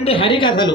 అంటే హరికథలు.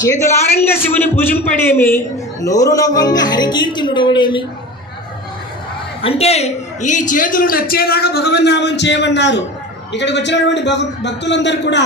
చేతులారంగా శివుని పూజింపడేమి నోరు నవ్వంగా హరికీర్తి నుడవడేమి? అంటే ఈ చేతులు నచ్చేదాకా భగవన్నామం చేయమన్నారు. ఇక్కడికి వచ్చినటువంటి భగ భక్తులందరూ కూడా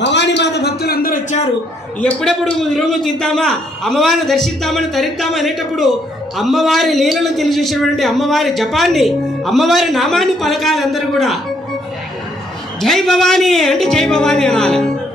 భవానీ మాత భక్తులందరూ వచ్చారు. ఎప్పుడెప్పుడు విరోగం తిద్దామా అమ్మవారిని దర్శిద్దామని తరిద్దామా అనేటప్పుడు అమ్మవారి లీలను తెలియజేసినటువంటి అమ్మవారి జపాన్ని అమ్మవారి నామాన్ని పలకాలి అందరూ కూడా. జై భవానీ అంటే జై భవానీ అనాలి.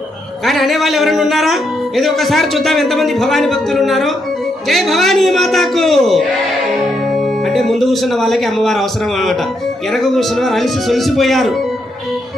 కానీ అనేవాళ్ళు ఎవరైనా ఉన్నారా? ఏదో ఒకసారి చూద్దాం ఎంతమంది భవానీ భక్తులు ఉన్నారో. జై భవానీ మాతాకు! అంటే ముందు కూర్చున్న వాళ్ళకి అమ్మవారు అవసరం అనమాట వెనక కూర్చున్న వారు అలిసి సొలిసిపోయారు.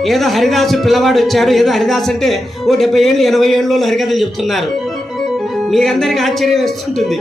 ఏదో హరిదాసు పిల్లవాడు వచ్చాడు. ఏదో హరిదాస్ అంటే ఓ డెబ్బై ఏళ్ళు ఎనభై ఏళ్ళు హరికథలు చెప్తున్నారు. మీకందరికీ ఆశ్చర్యం వేస్తుంటుంది.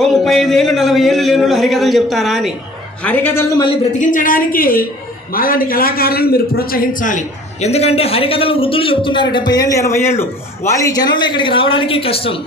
ఓ ముప్పై ఐదు ఏళ్ళు నలభై ఏళ్ళు లేని హరికథలు చెప్తారా అని. హరికథలను మళ్ళీ బ్రతికించడానికి మాలాంటి కళాకారులను మీరు ప్రోత్సహించాలి. ఎందుకంటే హరికథలు వృద్ధులు చెప్తున్నారు డెబ్బై ఏళ్ళు ఎనభై ఏళ్ళు. వాళ్ళు ఈ జనంలో ఇక్కడికి రావడానికి కష్టం.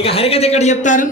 ఇక హరికథ ఎక్కడ చెప్తారు?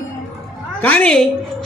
కానీ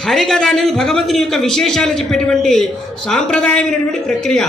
హరికథ అనేది భగవంతుని యొక్క విశేషాలు చెప్పేటువంటి సాంప్రదాయమైనటువంటి ప్రక్రియ.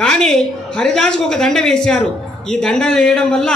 కానీ హరిదాసుకు ఒక దండ వేశారు. ఈ దండ వేయడం వల్ల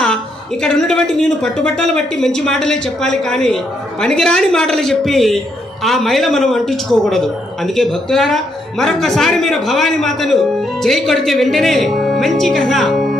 ఇక్కడ ఉన్నటువంటి నేను పట్టుబట్టలు బట్టి మంచి మాటలే చెప్పాలి కానీ పనికిరాని మాటలు చెప్పి ఆ మైల మనం అంటించుకోకూడదు. అందుకే భక్తులారా మరొక్కసారి మీరు భవానీ మాతను చేయి కొడితే వెంటనే మంచి కథ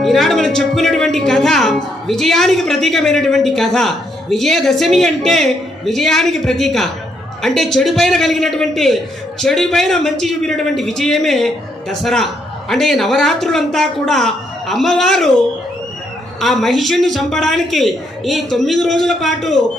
ఈనాడు మనం చెప్పుకున్నటువంటి కథ విజయానికి ప్రతీకమైనటువంటి కథ. విజయదశమి అంటే విజయానికి ప్రతీక. అంటే చెడు పైన కలిగినటువంటి చెడు పైన మంచి చూపినటువంటి విజయమే దసరా. అంటే నవరాత్రులంతా కూడా అమ్మవారు ఆ మహిషుని చంపడానికి ఈ తొమ్మిది రోజుల పాటు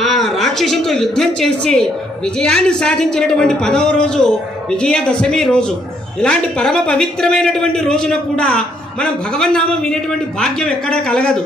ఆ రాక్షసుతో యుద్ధం చేసి విజయాన్ని సాధించినటువంటి పదవ రోజు విజయదశమి రోజు. ఇలాంటి పరమ పవిత్రమైనటువంటి రోజున కూడా మనం భగవన్నామం వినేటువంటి భాగ్యం ఎక్కడా కలగదు.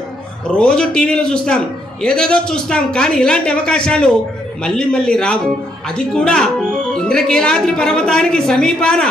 రోజు టీవీలో చూస్తాం ఏదేదో చూస్తాం కానీ ఇలాంటి అవకాశాలు మళ్ళీ మళ్ళీ రావు. అది కూడా ఇంద్రకీలాద్రి పర్వతానికి సమీపాన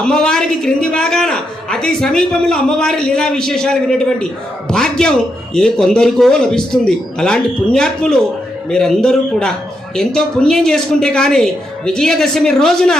అమ్మవారికి క్రింది భాగాన అతి సమీపంలో అమ్మవారి లీలా విశేషాలు వినేటువంటి భాగ్యం ఏ కొందరికో లభిస్తుంది. అలాంటి పుణ్యాత్ములు మీరందరూ కూడా ఎంతో పుణ్యం చేసుకుంటే కానీ విజయదశమి రోజున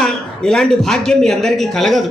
ఇలాంటి భాగ్యం మీ అందరికీ కలగదు.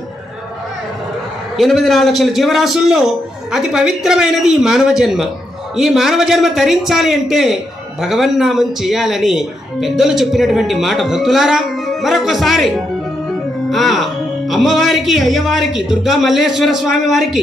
ఎనిమిది నాలుగు లక్షల జీవరాశుల్లో అతి పవిత్రమైనది ఈ మానవ జన్మ. ఈ మానవ జన్మ తరించాలి అంటే భగవన్నామం చేయాలని పెద్దలు చెప్పినటువంటి మాట భక్తులారా మరొకసారి ఆ అమ్మవారికి అయ్యవారికి దుర్గా మల్లేశ్వర స్వామి వారికి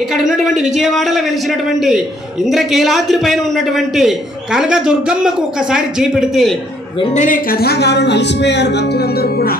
ఇక్కడ ఉన్నటువంటి విజయవాడలో వెలిసినటువంటి ఇంద్రకీలాద్రి పైన ఉన్నటువంటి కనక దుర్గమ్మకు ఒక్కసారి చేపెడితే వెంటనే కథాకారులు అలసిపోయారు భక్తులందరూ కూడా.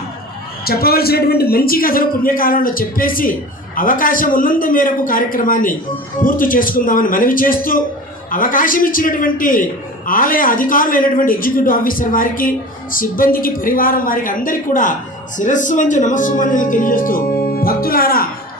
చెప్పవలసినటువంటి మంచి కథలు పుణ్యకాలంలో చెప్పేసి అవకాశం ఉన్నంత మేరకు కార్యక్రమాన్ని పూర్తి చేసుకుందామని మనవి చేస్తూ అవకాశం ఇచ్చినటువంటి ఆలయ అధికారులైనటువంటి ఎగ్జిక్యూటివ్ ఆఫీసర్ వారికి సిబ్బందికి పరివారం వారికి అందరికీ కూడా శిరస్సు వంచి నమస్సు తెలియజేస్తూ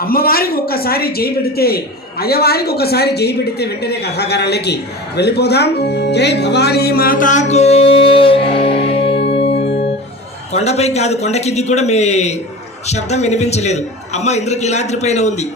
అమ్మవారికి ఒక్కసారి జై పెడితే అయ్యవారికి ఒకసారి జై పెడితే వెంటనే కథాకారాలకి వెళ్ళిపోదాం. జై భవానీ మాతాకు. కొండపై కాదు కొండ కింది కూడా మీ శబ్దం వినిపించలేదు. అమ్మ ఇంద్రకీలాద్రి పైన ఉంది.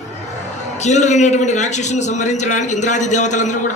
కీలుడు అనేటువంటి రాక్షసుని సంహరించడానికి ఇంద్రాది దేవతలందరూ కూడా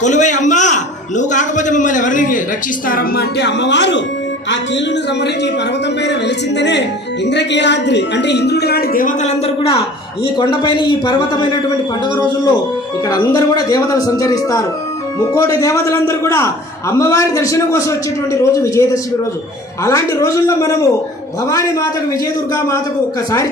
కొలువై అమ్మా! నువ్వు కాకపోతే మమ్మల్ని ఎవరిని రక్షిస్తారమ్మా? అంటే అమ్మవారు ఆ కీలుని సంహరించి ఈ పర్వతం పైన వెలిసిందనే ఇంద్రకీలాద్రి అంటే ఇంద్రుడు లాంటి దేవతలందరూ కూడా ఈ కొండపైన ఈ పర్వతమైనటువంటి పండుగ రోజుల్లో ఇక్కడ అందరూ కూడా దేవతలు సంచరిస్తారు. ముక్కోటి దేవతలందరూ కూడా అమ్మవారి దర్శనం కోసం వచ్చేటువంటి రోజు విజయదశమి రోజు. అలాంటి రోజుల్లో మనము భవానీ మాతకు విజయదుర్గా మాతకు ఒక్కసారి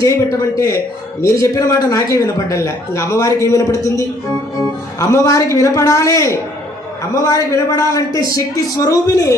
చేయబెట్టమంటే మీరు చెప్పిన మాట నాకే వినపడ్డల్లా ఇంకా అమ్మవారికి ఏం వినపడుతుంది? అమ్మవారికి వినపడాలి. అమ్మవారికి వినపడాలంటే శక్తి స్వరూపిణి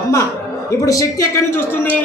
అమ్మ. ఇప్పుడు శక్తి ఎక్కడి నుంచి వస్తుంది?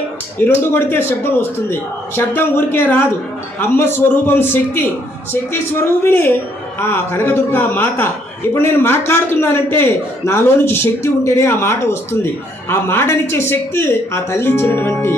ఈ రెండు కొడితే శబ్దం వస్తుంది. శబ్దం ఊరికే రాదు. అమ్మ స్వరూపం శక్తి. శక్తి స్వరూపిణి. ఆ కనకదుర్గ మాత. ఇప్పుడు నేను మాట్లాడుతున్నానంటే నాలో నుంచి శక్తి ఉంటేనే ఆ మాట వస్తుంది. ఆ మాటనిచ్చే శక్తి ఆ తల్లి ఇచ్చినటువంటి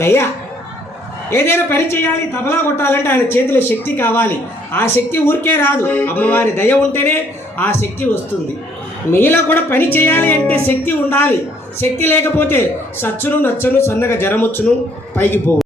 దయ. ఏదైనా పని చేయాలి తబలా కొట్టాలంటే ఆయన చేతిలో శక్తి కావాలి. ఆ శక్తి ఊరికే రాదు. అమ్మవారి దయ ఉంటేనే ఆ శక్తి వస్తుంది. మీలో కూడా పని చేయాలి అంటే శక్తి ఉండాలి. శక్తి లేకపోతే సచ్చును నచ్చను సన్నగా జ్వరమొచ్చును పైకి పోవు.